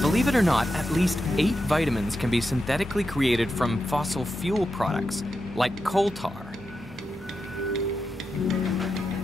believe it or not, at least eight vitamins can be synthetically created from fossil fuel products, like coal tar.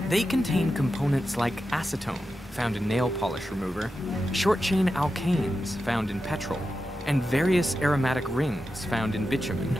They contain components like acetone, found in nail polish remover, short chain alkanes, found in petrol, and various aromatic rings found in bitumen.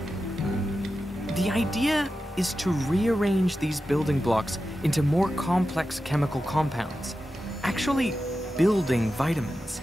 The idea is to rearrange these building blocks into more complex chemical compounds, actually building vitamins.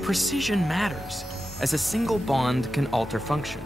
Precision matters, as a single bond can alter function.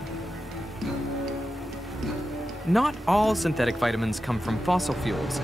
Not all synthetic vitamins come from fossil fuels.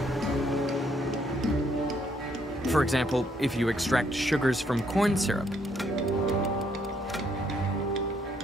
For example, if you extract sugars from corn syrup,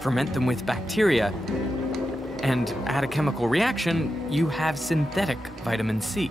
ferment them with bacteria, and add a chemical reaction, you have synthetic vitamin C.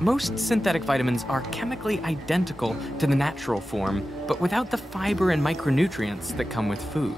Most synthetic vitamins are chemically identical to the natural form, but without the fiber and micronutrients that come with food.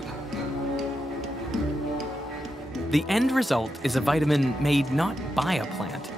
The end result is a vitamin made not by a plant,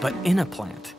but in a plant.